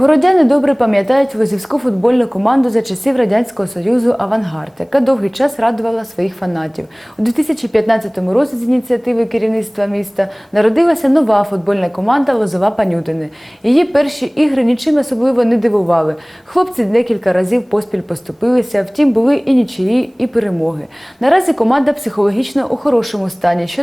Городяни добре пам'ятають лозівську футбольну команду за часів Радянського Союзу Авангард, яка довгий час радувала своїх фанатів. У 2015 році з ініціативи керівництва міста народилася нова футбольна команда Лозова Панютини. Її перші ігри нічим особливо не дивували. Хлопці декілька разів поспіль поступилися, втім були і нічиї, і перемоги. Наразі команда психологічно у хорошому стані, що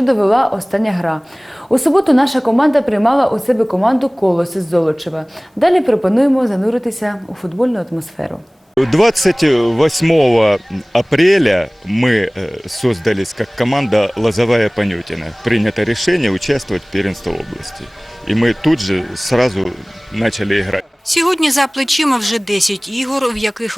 довела остання гра. У суботу наша команда приймала у себе команду Колос із Золочева. Далі пропонуємо зануритися у футбольну атмосферу. 28 апреля мы э, создались как команда «Лозовая Понютина». Принято решение участвовать в первенстве области. И мы тут же сразу начали играть. Сьогодні за плечима вже 10 ігор, в яких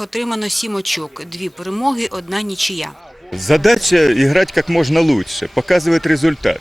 отримано 7 очок, дві перемоги, одна нічия. Задача играть как можно лучше, показывать результат.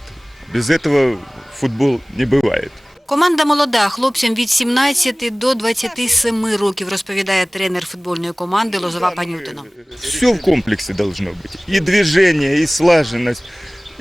Без этого футбол не бывает. Команда молода, хлопцям від 17 до 27 років, розповідає тренер футбольної команди Лозова Панютино. Все в комплексе должно быть. И движение, и слаженность.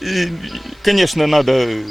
И, конечно, надо э,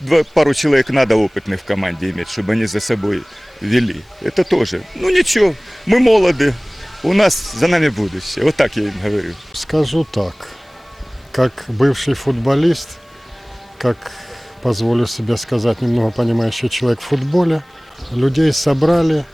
два, пару человек надо опытных в команде иметь, чтобы они за собой вели. Это тоже. Ну ничего, мы молоды, у нас за нами будущее. Вот так я им говорю. Скажу так, как бывший футболист, как позволю себе сказать немного понимающий человек в футболе, людей собрали,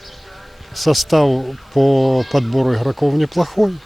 состав по подбору игроков неплохой,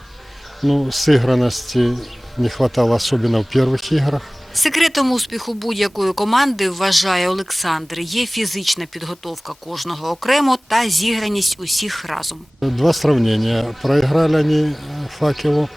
ну, сыгранности не хватало особенно в первых играх. Секретом успіху будь-якої команди, вважає Олександр, є фізична підготовка кожного окремо та зіграність усіх разом. Два сравнения. Проиграли они э, факелу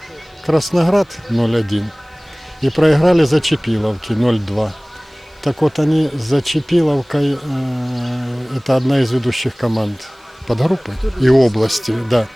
Красноград 0-1 и проиграли за Чепиловки 0-2. Так вот они за Чепиловкой, э, это одна из ведущих команд подгруппы и области, да,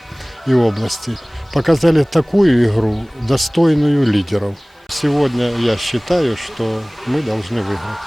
и области, показали такую игру, достойную лидеров. Сегодня я считаю, что мы должны выиграть.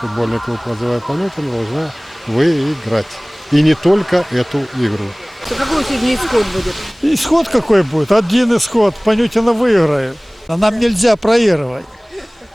Футбольный клуб «Лозовая Понятина» должна выиграть. И не только эту игру. Какой сегодня исход будет? Исход какой будет? Один исход. Понютина выиграет. А нам нельзя проигрывать.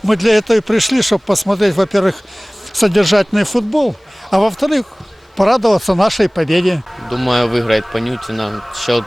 Мы для этого и пришли, чтобы посмотреть, во-первых, содержательный футбол, а во-вторых, порадоваться нашей победе. Думаю, выиграет Понютина счет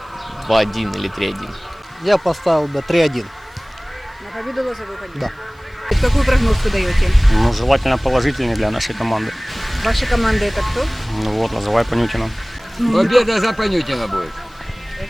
2-1 или 3-1. Я поставил бы 3-1. На победу лозовой пойдет? Да. Какой прогноз вы даете? Ну, желательно положительный для нашей команды. Ваша команда это кто? Ну вот, называй Понютина. Победа за Понютина будет.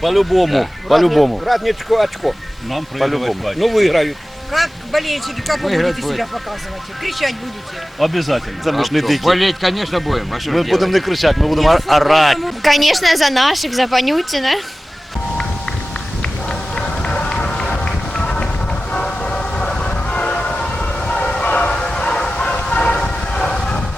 По-любому, по-любому. Радничку очко. Нам По-любому. Ну, выиграют. Как болельщики, как вы Выиграть будете будет. себя показывать? Кричать будете? Обязательно. Це ми ж не дикі. Болеть, конечно, будем. А что Ми ж будемо делать? не кричати, ми будемо орати. Конечно, за наших, за Понютина.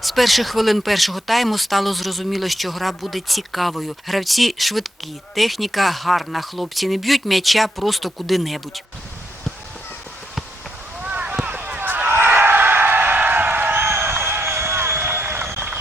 З перших хвилин першого тайму стало зрозуміло, що гра буде цікавою. Гравці швидкі, техніка гарна. Хлопці не б'ють м'яча просто куди-небудь.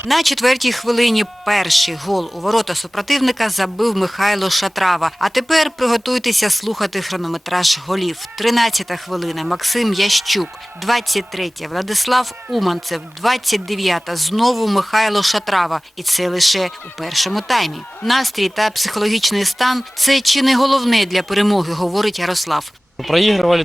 На четвертій хвилині перший гол у ворота супротивника забив Михайло Шатрава. А тепер приготуйтеся слухати хронометраж голів. 13-та хвилина Максим Ящук, 23-я Владислав Уманцев, 29-та знову Михайло Шатрава. І це лише у першому таймі. Настрій та психологічний стан це чи не головне для перемоги, говорить Ярослав. Проигрывали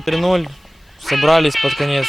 3-0, собрались под конец,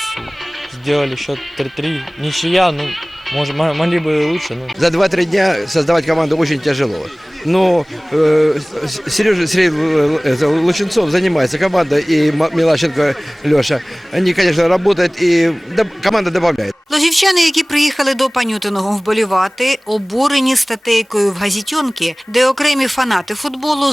сделали счет 3-3. Ничья, ну, может, мо- могли бы и лучше, но За 2-3 дня создавать команду очень тяжело. Но э, С- Сережа Сергей э, это, Лученцов занимается, команда и М- Милащенко Леша. Они, конечно, работают и доб- команда добавляет. Лозівчани, які приїхали до Панютиного вболівати, обурені статейкою в газітьонки, де окремі фанати футболу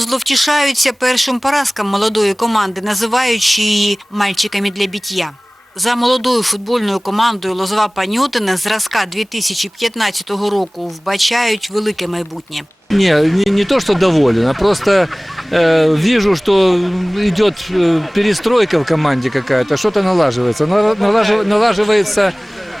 зловтішаються першим поразкам молодої команди, називаючи її «мальчиками для біття». За молодою футбольною командою Лозова Панютина зразка 2015 року вбачають велике майбутнє. Не, не, не то, что доволен, а просто э, вижу, что идет э, перестройка в команде какая-то, что-то налаживается. Нала- налажив- налаживается,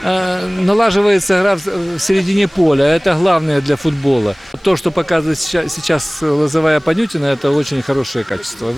э, налаживается игра в, в середине поля, это главное для футбола. То, что показывает сейчас, сейчас Лозовая Понютина, это очень хорошее качество.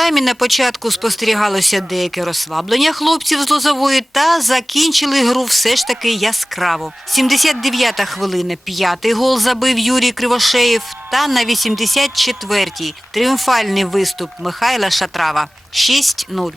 Таймі на початку спостерігалося деяке розслаблення хлопців з Лозової та закінчили гру все ж таки яскраво. 79-та хвилина, п'ятий гол забив Юрій Кривошеєв та на 84-й тріумфальний виступ Михайла Шатрава. 6-0.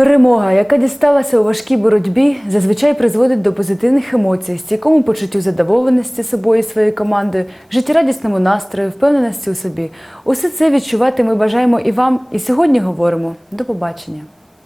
Перемога, яка дісталася у важкій боротьбі, зазвичай призводить до позитивних емоцій, стійкому почуттю задоволеності собою і своєю командою, життєрадісному настрою, впевненості у собі. Усе це відчувати ми бажаємо і вам. І сьогодні говоримо. До побачення.